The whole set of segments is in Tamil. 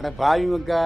அட பாவிமக்கா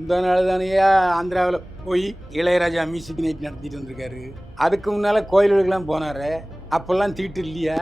இந்த நாள் தானேயா ஆந்திராவில் போய் இளையராஜா மியூசிக் நைட் நடத்திட்டு வந்திருக்காரு. அதுக்கு முன்னால் கோயில்களுக்கெல்லாம் போனாரு அப்பெல்லாம் தீட்டு இல்லையா?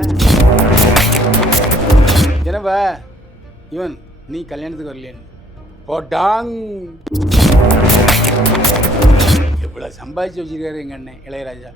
என்னப்பா இவன் நீ கல்யாணத்துக்கு வரலையான்னு. போட்டாங் எவ்வளோ சம்பாதிச்சு வச்சிருக்காரு எங்கள் அண்ணன் இளையராஜா.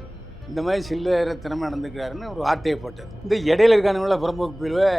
இந்த மாதிரி சில்லற திறமை நடந்துக்கிறாருன்னு ஒரு வார்த்தையை போட்டார். இந்த இடையில இருக்கானுங்கள புறம்போக்கு போயிடுவே?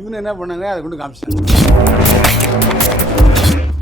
இவனு என்ன பண்ணாங்க? அதை கொண்டு காமிச்சிட்டாங்க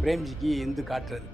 பிரேம்ஜிக்கு இந்து காட்டுறது.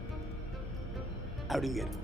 அப்படிங்கிறார்.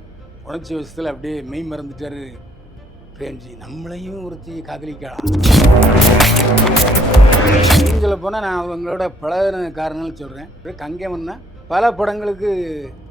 உணர்ச்சி வசத்தில் அப்படியே மெய் மறந்துட்டாரு பிரேம்ஜி. நம்மளையும் ஒருத்தி காதலிக்கலாம் சொல்ல போனால் நான் அவங்களோட பழகின காரணம்னு சொல்கிறேன் கங்கேமன்னா பல படங்களுக்கு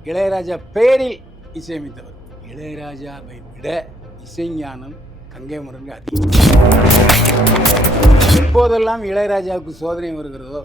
இளையராஜா பெயரில் இசையமைத்தவர். இளையராஜாவை விட இசைஞானம் கங்கேமரனுக்கு அதிகம் எப்போதெல்லாம் இளையராஜாவுக்கு சோதனை வருகிறதோ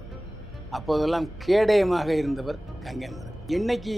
அப்போதெல்லாம் கேடயமாக இருந்தவர் கங்கேமரன் என்னைக்கு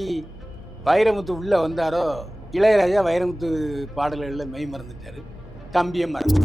வைரமுத்து உள்ளே வந்தாரோ இளையராஜா வைரமுத்து பாடல்களில் மெய் மறந்துட்டாரு. கம்பியை மறந்து.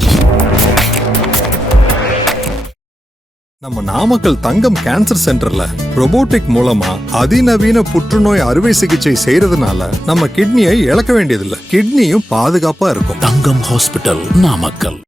நம்ம நாமக்கல் தங்கம் கேன்சர் சென்டர்ல robotic மூலமா அதிநவீன புற்றுநோய் அறுவை சிகிச்சை செய்யறதுனால நம்ம கிட்னியை இழக்க வேண்டியதில்லை. கிட்னியும் பாதுகாப்பா இருக்கும். தங்கம் ஹாஸ்பிட்டல் நாமக்கல்.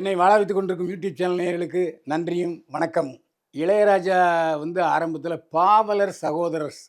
என்னை வாழாவித்து கொண்டிருக்கும் யூடியூப் சேனல் நேர்களுக்கு நன்றியும் வணக்கமும். இளையராஜா வந்து ஆரம்பத்தில் பாவலர் சகோதரர்ஸ்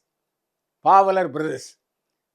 பாவலர் பிரதர்ஸ்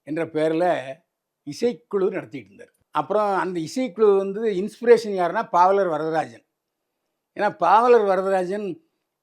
என்ற பேரில் இசைக்குழு நடத்திட்டு இருந்தார். அப்புறம் அந்த இசைக்குழு வந்து இன்ஸ்பிரேஷன் யாருன்னா பாவலர் வரதராஜன். ஏன்னா பாவலர் வரதராஜன்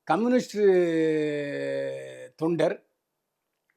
கம்யூனிஸ்ட் தொண்டர்.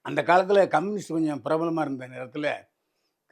அந்த காலத்தில் கம்யூனிஸ்ட் கொஞ்சம் பிரபலமாக இருந்த நேரத்தில்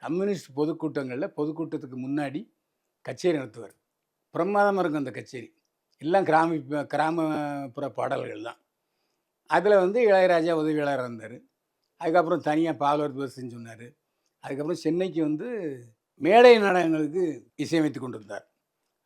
கம்யூனிஸ்ட் பொதுக்கூட்டங்களில் பொதுக்கூட்டத்துக்கு முன்னாடி கச்சேரி நடத்துவார். பிரமாதமாக இருக்கும் அந்த கச்சேரி. எல்லாம் கிராமி கிராமப்புற பாடல்கள் தான். அதில் வந்து இளையராஜா உதவியாளராக இருந்தார். அதுக்கப்புறம் தனியாக பாவலர் பஸ்ன்னு சொன்னார். அதுக்கப்புறம் சென்னைக்கு வந்து மேடை நாடகங்களுக்கு இசையமைத்து கொண்டிருந்தார்.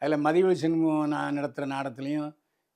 அதில் மதிவெளி சண்முகம் நான் நடத்துகிற நாடகத்துலேயும்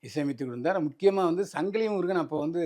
இசையமைத்து கொண்டிருந்தார். முக்கியமாக வந்து சங்கிலி முருகன் அப்போ வந்து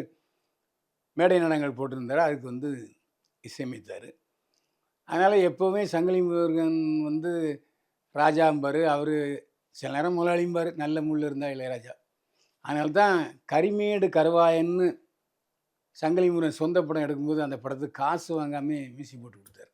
மேடை நாடகங்கள் போட்டிருந்தார். அதுக்கு வந்து இசையமைத்தார். அதனால் எப்போவுமே சங்கிலி முருகன் வந்து ராஜாம்பார் அவர் சில நேரம் முதலாளிம்பார் நல்ல முள் இருந்தால் இளையராஜா. அதனால தான் கரிமேடு கருவாயன்னு சங்கிலி முருகன் சொந்த படம் எடுக்கும்போது அந்த படத்துக்கு காசு வாங்காமல் மியூசிக் போட்டு கொடுத்தாரு.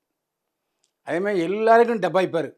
அதேமாதிரி எல்லாருக்கும் டப்பாய்ப்பார்.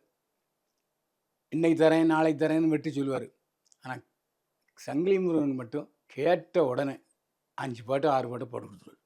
இன்னைக்கு தரேன் நாளைக்கு தரேன்னு வெட்டி சொல்லுவார். ஆனால் சங்கிலி முருகன் மட்டும் கேட்ட உடனே அஞ்சு பாட்டு ஆறு பாட்டு போட்டு கொடுத்துருவார்.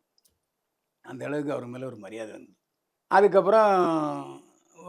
அந்த அளவுக்கு அவர் மேலே ஒரு மரியாதை வந்து. அதுக்கப்புறம்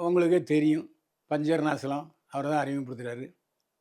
உங்களுக்கே தெரியும் பஞ்சர் நாசலம் அவர் தான் அறிமுகப்படுத்துகிறாரு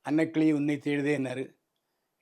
அன்னக்கிளி உன்னை தேடுதேன்னாரு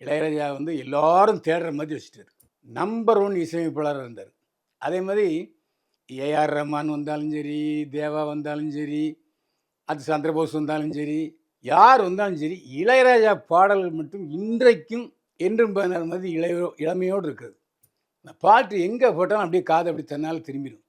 இளையராஜா வந்து எல்லாரும் தேடுற மாதிரி வச்சுட்டார் நம்பர் ஒன் இசையமைப்பாளராக இருந்தார். அதே மாதிரி ஏஆர் ரஹ்மான் வந்தாலும் சரி தேவா வந்தாலும் சரி அது சந்திரபோஸ் வந்தாலும் சரி யார் வந்தாலும் சரி இளையராஜா பாடல்கள் மட்டும் இன்றைக்கும் என்றும் பதினாறு மாதிரி இளைய இளமையோடு இருக்குது. இந்த பாட்டு எங்கே போட்டாலும் அப்படியே காது அப்படி தன்னால் திரும்பிடும்.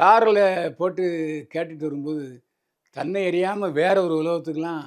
காரில் போட்டு கேட்டுட்டு வரும்போது தன்னை அறியாமல் வேற ஒரு உலகத்துக்கெலாம்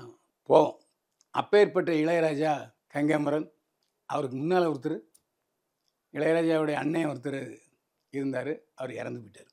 போவோம். அப்பேற்பட்ட இளையராஜா கங்கேமரன் அவருக்கு முன்னால் ஒருத்தர் இளையராஜாவுடைய அண்ணன் ஒருத்தர் இருந்தார் அவர் இறந்து போயிட்டார்.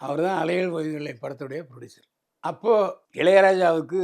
அவர் தான் அலையல் ஓய்வுகளை படத்துடைய ப்ரொடியூசர் அப்போது இளையராஜாவுக்கு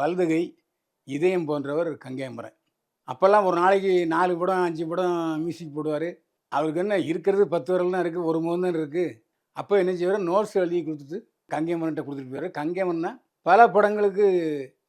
வலதுகை இதயம் போன்றவர் கங்கேமரன். அப்போல்லாம் ஒரு நாளைக்கு நாலு படம் அஞ்சு படம் மியூசிக் போடுவார். அவருக்கு என்ன இருக்கிறது பத்து வரல் தான் இருக்குது ஒரு முகம் தான் இருக்குது அப்போ என்ன செய்வார்? நோட்ஸ் எழுதி கொடுத்துட்டு கங்கேமரன்ட்ட கொடுத்துட்டு போயிடுவார். கங்கேமரன் பல படங்களுக்கு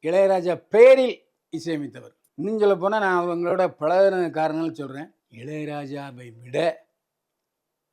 இளையராஜா பெயரில் இசையமைத்தவர். இன்னும் சொல்ல போனால் நான் அவங்களோட பழகின காரணங்கள் சொல்கிறேன் இளையராஜாவை விட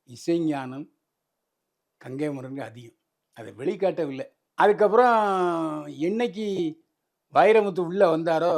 இசைஞானம் கங்கேமரனுக்கு அதிகம். அதை வெளிக்காட்டவில்லை. அதுக்கப்புறம் என்னைக்கு வைரமுத்து உள்ளே வந்தாரோ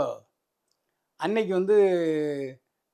அன்னைக்கு வந்து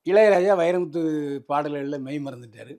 இளையராஜா வைரமுத்து பாடல்களில் மெய் மறந்துட்டார்.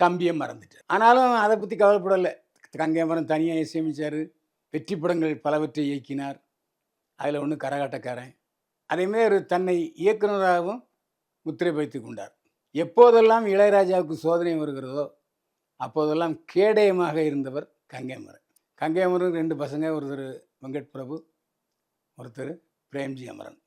கம்பியை மறந்துட்டார். ஆனாலும் அதை பற்றி கவலைப்படலை. கங்கேமரன் தனியாக இசையமைச்சார். வெற்றி படங்கள் பலவற்றை இயக்கினார். அதில் ஒன்று கரகாட்டக்காரன். அதேமாதிரி ஒரு தன்னை இயக்குனராகவும் முத்திரை வைத்து கொண்டார். எப்போதெல்லாம் இளையராஜாவுக்கு சோதனை வருகிறதோ அப்போதெல்லாம் கேடயமாக இருந்தவர் கங்கேமரன் கங்கைமரன் ரெண்டு பசங்க ஒருத்தர் வெங்கட் பிரபு ஒருத்தர் பிரேம்ஜி அமரன்.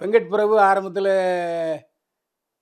வெங்கட் பிரபு ஆரம்பத்தில்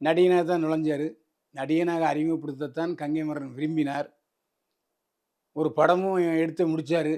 நடிகனாக தான் நுழைஞ்சார். நடிகனாக அறிமுகப்படுத்தத்தான் கங்கைமரன் விரும்பினார். ஒரு படமும் எடுத்து முடித்தார்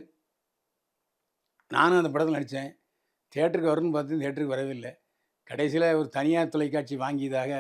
நானும் அந்த படத்தில் நடித்தேன் தேட்டருக்கு வரும்னு பார்த்து தேட்டருக்கு வரவே இல்லை கடைசியில் ஒரு தனியார் தொலைக்காட்சி வாங்கியதாக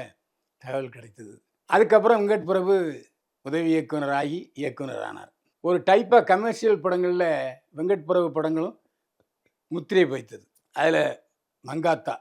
தகவல் கிடைத்தது. அதுக்கப்புறம் வெங்கட் பிரபு உதவி இயக்குனராகி இயக்குனர் ஆனார் ஒரு டைப்பாக கமர்ஷியல் படங்களில் வெங்கட் பிரபு படங்களும் முத்திரை வைத்தது அதில் மங்காத்தா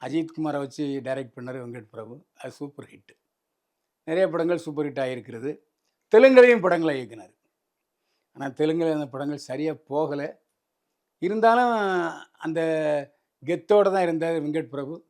அஜித் குமாரை வச்சு டைரக்ட் பண்ணார் வெங்கட் பிரபு. அது சூப்பர் ஹிட் நிறைய படங்கள் சூப்பர் ஹிட் ஆகியிருக்கிறது தெலுங்குலையும் படங்களை இயக்குனார். ஆனால் தெலுங்கில் அந்த படங்கள் சரியாக போகலை. இருந்தாலும் அந்த கெத்தோடு தான் இருந்தார் வெங்கட் பிரபு.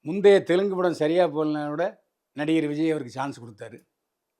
முந்தைய தெலுங்கு படம் சரியாக போகலனா கூட நடிகர் விஜய் அவருக்கு சான்ஸ் கொடுத்தாரு.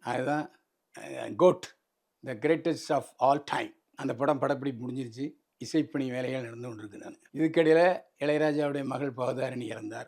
அதுதான் GOAT the greatest of all time அந்த படம் படப்பிடிப்பு முடிஞ்சிருச்சு. இசைப்பணி வேலைகள் நடந்து கொண்டிருக்கு நான். இதுக்கிடையில் இளையராஜாவுடைய மகள் பவதாரணி இறந்தார்.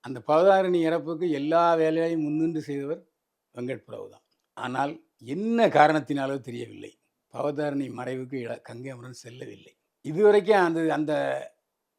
அந்த பவதாரணி இறப்புக்கு எல்லா வேலையையும் முன்னின்று செய்தவர் வெங்கட் பிரபு தான். ஆனால் என்ன காரணத்தினாலோ தெரியவில்லை. பவதாரணி மறைவுக்கு இள- கங்கை அமரன் செல்லவில்லை. இதுவரைக்கும் அந்த அந்த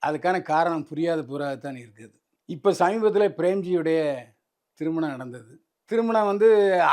அதுக்கான காரணம் புரியாத புறாகத்தான் இருக்குது. இப்போ சமீபத்தில் பிரேம்ஜியுடைய திருமணம் நடந்தது. திருமணம் வந்து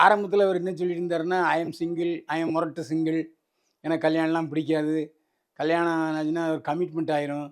ஆரம்பத்தில் அவர் என்ன சொல்லியிருந்தாருன்னா I am single I am முரட்டு சிங்கிள் எனக்கு கல்யாணம்லாம் பிடிக்காது. கல்யாணம் ஆச்சுன்னா ஒரு கமிட்மெண்ட் ஆயிரும்.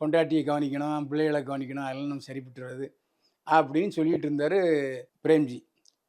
பொண்டாட்டியை கவனிக்கணும் பிள்ளைகளை கவனிக்கணும் அதெல்லாம் நம்ம சரிப்பட்டு அப்படின்னு சொல்லிட்டு இருந்தார் பிரேம்ஜி.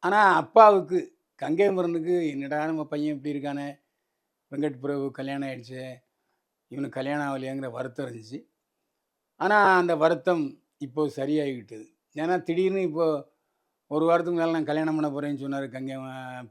ஆனால் அப்பாவுக்கு கங்கை மரனுக்கு என்னடா நம்ம பையன் இப்படி இருக்கானே? வெங்கட் பிரபு கல்யாணம் ஆயிடுச்சு. இவனுக்கு கல்யாணம் ஆகலையாங்கிற வருத்தம் இருந்துச்சு. ஆனால் அந்த வருத்தம் இப்போது சரியாகிவிட்டது. ஏன்னா திடீர்னு இப்போது ஒரு வாரத்துக்கு மேலே நான் கல்யாணம் பண்ண போகிறேன்னு சொன்னார் கங்கை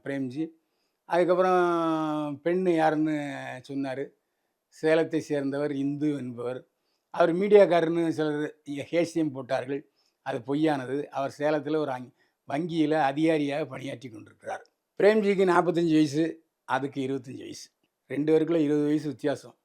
பிரேம்ஜி. அதுக்கப்புறம் பெண் யாருன்னு சொன்னார். சேலத்தை சேர்ந்தவர் இந்து என்பவர். அவர் மீடியாக்காரன்னு சிலர் ஹேசியம் போட்டார்கள். அது பொய்யானது. அவர் சேலத்தில் ஒரு அங் வங்கியில் அதிகாரியாக பணியாற்றி கொண்டிருக்கிறார். பிரேம்ஜிக்கு நாற்பத்தஞ்சு வயசு அதுக்கு இருபத்தஞ்சி வயசு. ரெண்டு பேருக்குள்ள இருபது வயசு வித்தியாசம்.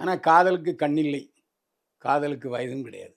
ஆனால் காதலுக்கு கண்ணில்லை. காதலுக்கு வயதும் கிடையாது.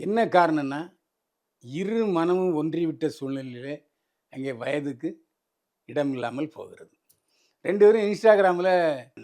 என்ன காரணம்னா இரு மனமும் ஒன்றிவிட்ட சூழ்நிலையிலே அங்கே வயதுக்கு இடம் இல்லாமல் போகிறது. ரெண்டு பேரும் இன்ஸ்டாகிராமில்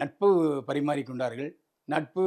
நட்பு பரிமாறிக்கொண்டார்கள். நட்பு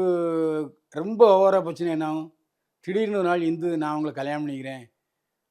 ரொம்ப ஓவராக போச்சுன்னா என்ன ஆகும்? திடீர்னு ஒரு நாள் இந்து நான் அவங்களை கல்யாணம் பண்ணிக்கிறேன்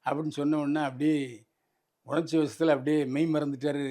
அப்படின்னு சொன்ன உடனே அப்படியே உணர்ச்சி வசத்தில் அப்படியே மெய் மறந்துட்டார்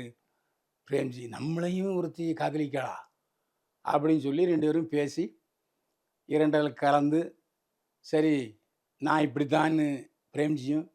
பிரேம்ஜி. நம்மளையும் ஒருத்தி காதலிக்காளா அப்படின்னு சொல்லி ரெண்டு பேரும் பேசி இரண்டில் கலந்து சரி நான் இப்படித்தான்னு பிரேம்ஜியும்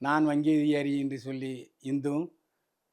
நான் வங்கி அதிகாரி என்று சொல்லி இந்துவும்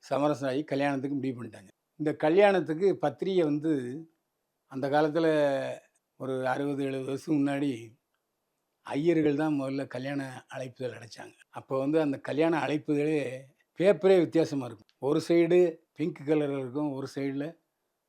சமரசம் ஆகி கல்யாணத்துக்கு முடிவு பண்ணிட்டாங்க. இந்த கல்யாணத்துக்கு பத்திரிகை வந்து அந்த காலத்தில் ஒரு அறுபது எழுபது வருஷம் முன்னாடி ஐயர்கள் தான் முதல்ல கல்யாண அழைப்புதல் அடைச்சாங்க. அப்போ வந்து அந்த கல்யாண அழைப்புதலே பேப்பரே வித்தியாசமாக இருக்கும். ஒரு சைடு பிங்க் கலரில் இருக்கும் ஒரு சைடில்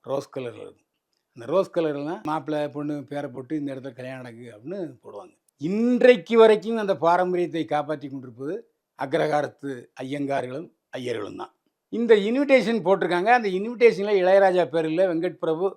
ரோஸ் கலரில் இருக்கும். அந்த ரோஸ் கலர்லாம் மாப்பிள்ளை பொண்ணு பேரை போட்டு இந்த இடத்துல கல்யாணம் நடக்கு அப்படின்னு போடுவாங்க. இன்றைக்கு வரைக்கும் அந்த பாரம்பரியத்தை காப்பாற்றி கொண்டிருப்பது அக்ரகாரத்து ஐயங்கார்களும் ஐயர்களும் தான். இந்த இன்விடேஷன் போட்டிருக்காங்க. அந்த இன்விடேஷனில் இளையராஜா பேரில் வெங்கட் பிரபு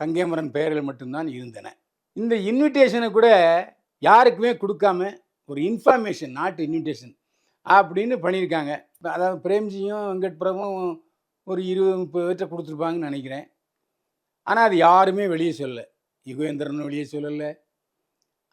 கங்கேமரன் பெயர்கள் மட்டும்தான் இருந்தன. இந்த இன்விடேஷனை கூட யாருக்குமே கொடுக்காம ஒரு இன்ஃபர்மேஷன் நாட் இன்விடேஷன் அப்படின்னு பண்ணியிருக்காங்க. அதாவது பிரேம்ஜியும் வெங்கட் பிரபும் ஒரு இருபது முப்பது பேர்கிட்ட கொடுத்துருப்பாங்கன்னு நினைக்கிறேன். ஆனால் அது யாருமே வெளியே சொல்லலை. யுகேந்திரன் வெளியே சொல்லலை.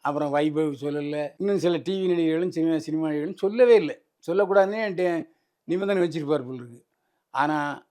அப்புறம் வைபவ் சொல்லலை. இன்னும் சில டிவி நடிகர்களும் சினிமா சினிமா நடிகர்களும் சொல்லவே இல்லை. சொல்லக்கூடாதுன்னு என்கிட்ட நிபந்தனை வச்சிருப்பார் போல் இருக்கு. ஆனால்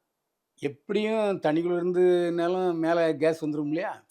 எப்படியும் தண்ணிக்குள்ள இருந்துனாலும் மேலே கேஸ் வந்துடும் இல்லையா?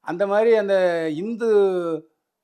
அந்த மாதிரி அந்த இந்து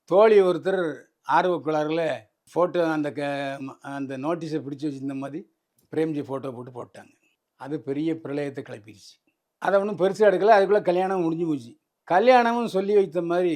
தோழி ஒருத்தர் ஆர்வக்குளாரில் ஃபோட்டோ அந்த க ம- அந்த நோட்டீஸை பிடிச்சி வச்சிருந்த மாதிரி பிரேம்ஜி ஃபோட்டோ போட்டு போட்டாங்க. அது பெரிய பிரளயத்தை கிளப்பிடுச்சு அதை ஒன்றும் பெருசாக எடுக்கல. அதுக்குள்ளே கல்யாணம் முடிஞ்சு போச்சு. கல்யாணமும் சொல்லி வைத்த மாதிரி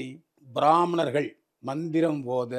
பிராமணர்கள் மந்திரம் போத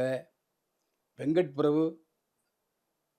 வெங்கட் பிரபு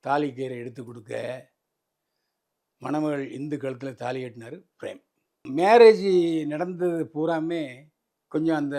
தாலிக்கீரை எடுத்து கொடுக்க மணமகள் இந்து கழுத்தில் தாலி கட்டினார் பிரேம். மேரேஜ் நடந்தது பூராமே கொஞ்சம் அந்த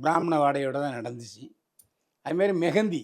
பிராமண வாடையோட தான் நடந்துச்சு. அதுமாரி மெஹந்தி.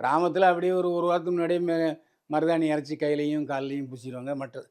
கிராமத்தில் அப்படியே ஒரு ஒரு வாரத்துக்கு முன்னாடியே மெ மருதாணி அரைச்சி கையிலையும் கால்லையும் பூசிடுவாங்க. மற்ற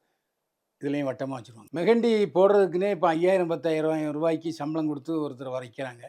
இதுலேயும் வட்டமாக வச்சுருவாங்க. மெஹந்தி போடுறதுக்குன்னே இப்போ ஐயாயிரம் பத்தாயிரம் ரூபாய்க்கு சம்பளம் கொடுத்து ஒருத்தர் வரைக்கிறாங்க.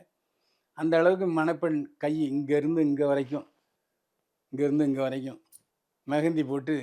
அந்த அளவுக்கு மணப்பெண் கை இங்கேருந்து இங்கே வரைக்கும் இங்கேருந்து இங்கே வரைக்கும் மெஹந்தி போட்டு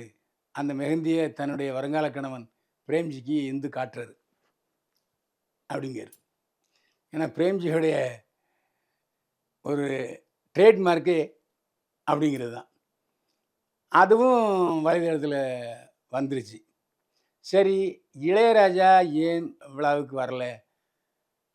அந்த மெஹந்தியை தன்னுடைய வருங்கால கணவன் பிரேம்ஜிக்கு இந்து காட்டுறது அப்படிங்கிறது ஏன்னா பிரேம்ஜியோடைய ஒரு ட்ரேட்மார்க்கே அப்படிங்கிறது தான். அதுவும் வலைதளத்தில் வந்துருச்சு. சரி இளையராஜா ஏன் விழாவுக்கு வரல?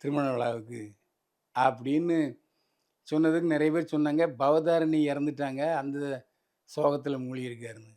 திருமண விழாவுக்கு? அப்படின்னு சொன்னதுக்கு நிறைய பேர் சொன்னாங்க. பவதாரணி இறந்துட்டாங்க. அந்த சோகத்தில் மூழ்கியிருக்காருன்னு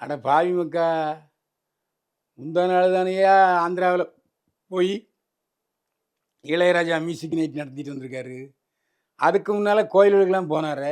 ஆனால் அட பாவி மக்கா! முந்தா நாள் தானேயா ஆந்திராவில் போய் இளையராஜா மியூசிக் நைட் நடத்திட்டு வந்திருக்காரு. அதுக்கு முன்னால் கோயில்களுக்கெல்லாம் போனார்.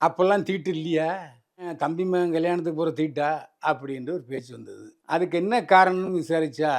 அப்போல்லாம் தீட்டு இல்லையா? தம்பி மகன் கல்யாணத்துக்கு போகிற தீட்டா அப்படின்ற ஒரு பேச்சு வந்தது. அதுக்கு என்ன காரணம்னு விசாரிச்சா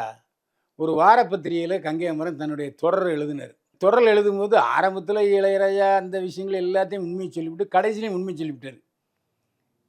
ஒரு வார பத்திரிகையில் கங்கை தன்னுடைய தொடர் எழுதினார். தொடர் எழுதும்போது ஆரம்பத்தில் இளையராஜா அந்த விஷயங்கள் எல்லாத்தையும் உண்மையை சொல்லிவிட்டு கடைசிலையும் உண்மை சொல்லிவிட்டார்.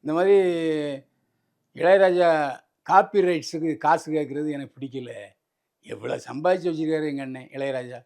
இந்த மாதிரி இளையராஜா காப்பி ரைட்ஸுக்கு காசு கேட்குறது எனக்கு பிடிக்கல. எவ்வளோ சம்பாதிச்சு வச்சுருக்காரு எங்கள் அண்ணன் இளையராஜா.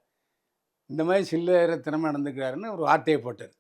இந்த மாதிரி சில்லற திறமை நடந்துக்கிறாருன்னு ஒரு வார்த்தையை போட்டார்.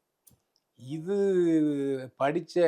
இது படித்த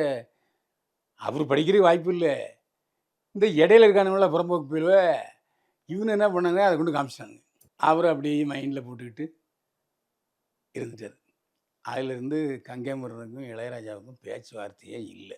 அவர் படிக்கிற வாய்ப்பு இல்லை. இந்த இடையில இருக்கானுங்கள புறம்போக்கு போயிடுவ இவனு என்ன பண்ணாங்க? அதை கொண்டு காமிச்சிட்டாங்க அவர் அப்படியே மைண்டில் போட்டுக்கிட்டு இருந்துட்டார். அதிலிருந்து கங்கைமுருகனுக்கும் இளையராஜாவுக்கும் பேச்சுவார்த்தையே இல்லை.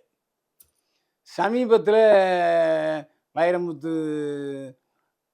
சமீபத்தில் வைரமுத்து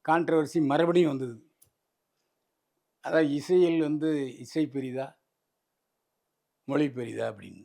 கான்ட்ரவர்சி மறுபடியும் வந்தது. அதான் இசையில் வந்து இசை பெரிதா மொழி பெரிதா அப்படின்னு.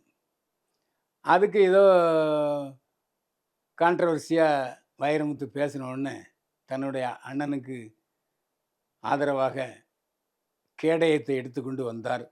அதுக்கு ஏதோ கான்ட்ரவர்சியாக வைரமுத்து பேசினோடனே தன்னுடைய அண்ணனுக்கு ஆதரவாக கேடயத்தை எடுத்துக்கொண்டு வந்தார்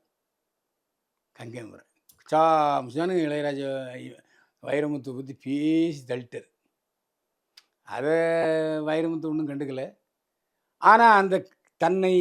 கங்கைமுறை சாம்சானு இளையராஜா வைரமுத்து பற்றி பேசி தள்ளிட்டார் அதை வைரமுத்து ஒன்றும் கண்டுக்கல. ஆனால் அந்த தன்னை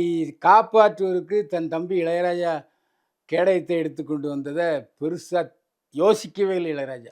காப்பாற்றுவதற்கு தன் தம்பி இளையராஜா கேடயத்தை எடுத்துக்கொண்டு வந்ததை பெருசாக யோசிக்கவே இல்லை இளையராஜா.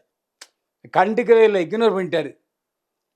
கண்டுக்கவே இல்லை இக்னோர் பண்ணிட்டார்.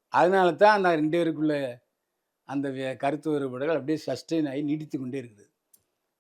அதனால தான் அந்த ரெண்டு பேருக்குள்ள அந்த வே- கருத்து வேறுபாடுகள் அப்படியே சஸ்டெயின் ஆகி நீடித்து கொண்டே இருக்குது.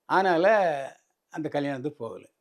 அதனால் அந்த கல்யாணத்துக்கு போகலை.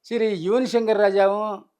சரி யுவன் சங்கர் ராஜாவும்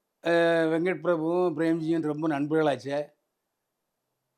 வெங்கட் பிரபுவும் பிரேம்ஜியும் ரொம்ப நண்பர்களாச்சே.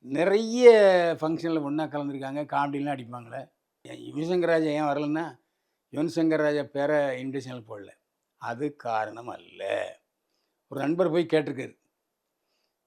நிறைய ஃபங்க்ஷனில் ஒன்றா கலந்துருக்காங்க காமெடிலாம் அடிப்பாங்களே. யுவன் சங்கர் ராஜா ஏன் வரலன்னா யுவன் சங்கர் ராஜா பேரை இன்விடேஷனில் போடல. அது காரணம் அல்ல. ஒரு நண்பர் போய் கேட்டிருக்காரு.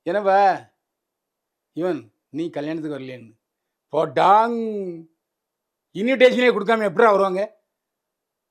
என்னப்பா இவன் நீ கல்யாணத்துக்கு வரலையேன்னு. போட்டாங் இன்விடேஷனே கொடுக்காம எப்படா வருவாங்க?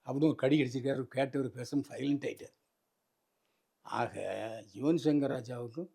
அப்படின்னு ஒரு கடி அடிச்சிருக்காரு கேட்டவர் பேசும் சைலண்ட் ஆயிட்டார். ஆக யுவன் சங்கர் ராஜாவுக்கும்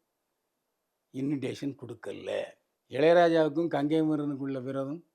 இன்விடேஷன் கொடுக்கல. இளையராஜாவுக்கும் கங்கை மருனுக்குள்ள விரோதம்.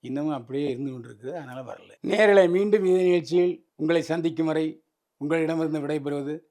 இன்னமும் அப்படியே இருந்து கொண்டிருக்குது. அதனால் வரல. நேரலை மீண்டும் இதே நிகழ்ச்சியில் உங்களை சந்திக்கும் வரை உங்களிடமிருந்து விடைபெறுவது